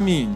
Amém.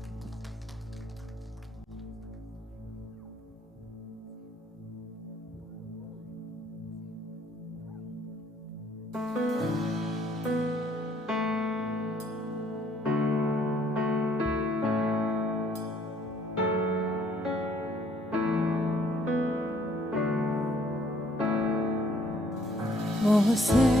Você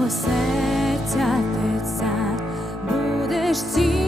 мого серця ти цар, будеш тінню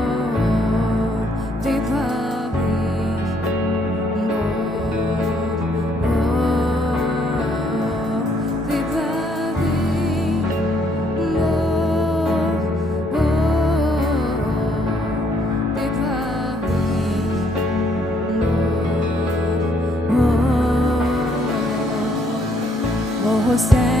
Мого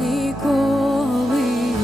ніколи,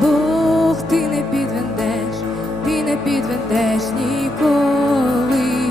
Бог ти не підведеш, ти не підведеш ніколи,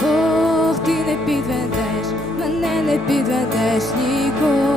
Бог ти не підведеш, мене не підведеш ніколи.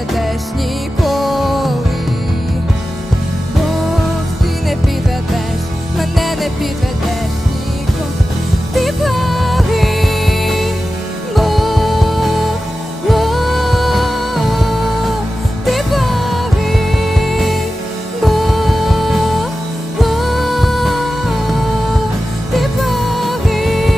сердешній.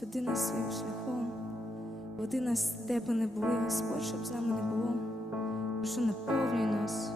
Господь, веди нас своїм шляхом, води нас, тебе не були, Господь, щоб з нами не було. Прошу наповнюй нас.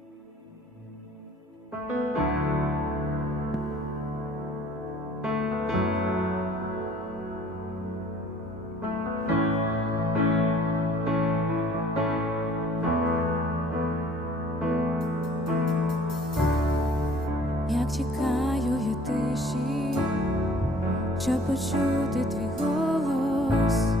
почути твій голос.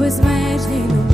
безмежній любові.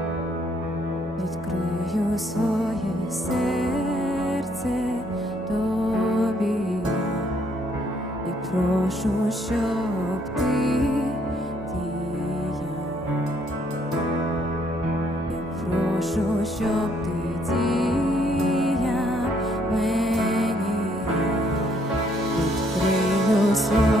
sun.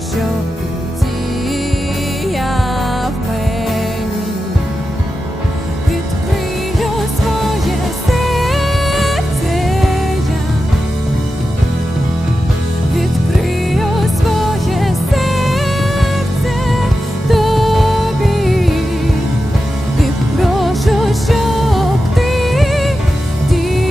笑。